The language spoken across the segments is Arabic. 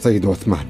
سيد عثمان.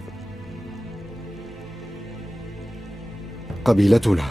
قبيلتنا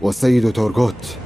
والسيد تورغوت.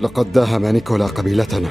لقد داهم نيكولا قبيلتنا.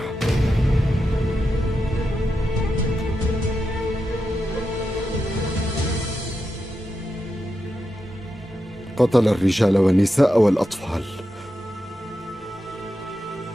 قتل الرجال والنساء والأطفال.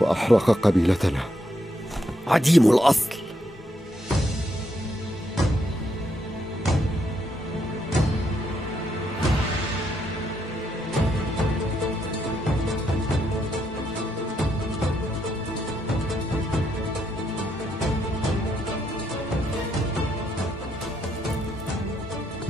وأحرق قبيلتنا. عديم الأصل.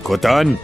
كوتان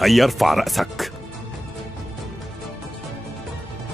هيا ارفع رأسك.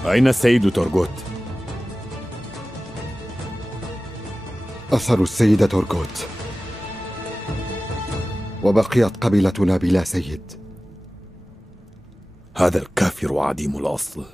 أين السيد تورغوت؟ أثر السيد تورغوت. وبقيت قبيلتنا بلا سيد. هذا الكافر عديم الأصل.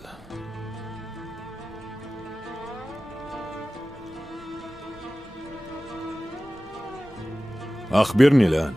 أخبرني الآن.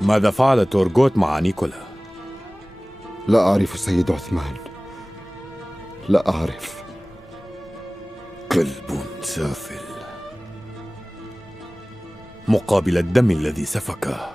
ماذا فعل تورغوت مع نيكولا؟ لا أعرف السيد عثمان. لا أعرف. كلب سافل. مقابل الدم الذي سفكه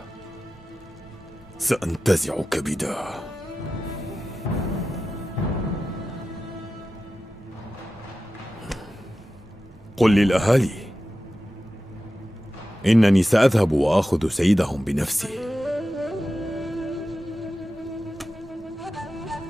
سأنتزع كبده قل للأهالي. إنني سأذهب وآخذ سيدهم بنفسي.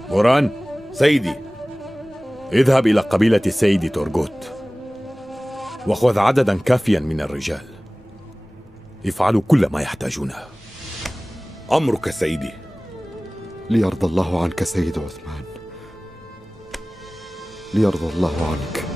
موران سيدي. اذهب إلى قبيلة السيد تورغوت وخذ عددا كافيا من الرجال. افعلوا كل ما يحتاجونه. أمرك سيدي. ليرضى الله عنك سيد عثمان. ليرضى الله عنك.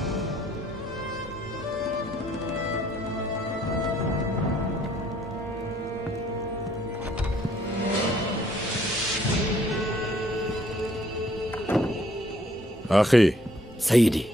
أخي. سيدي.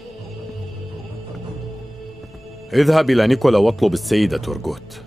اذهب إلى نيكولا واطلب السيد تورغوت.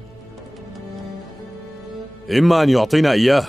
إما أن يعطينا إياه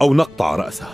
أو نقطع رأسه.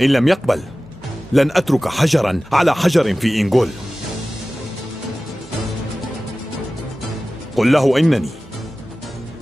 إن لم يقبل لن أترك حجرا على حجر في إنجول قل له إنني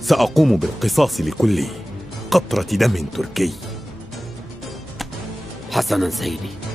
سأقوم بالقصاص لكل قطرة دم تركي. حسنا سيدي.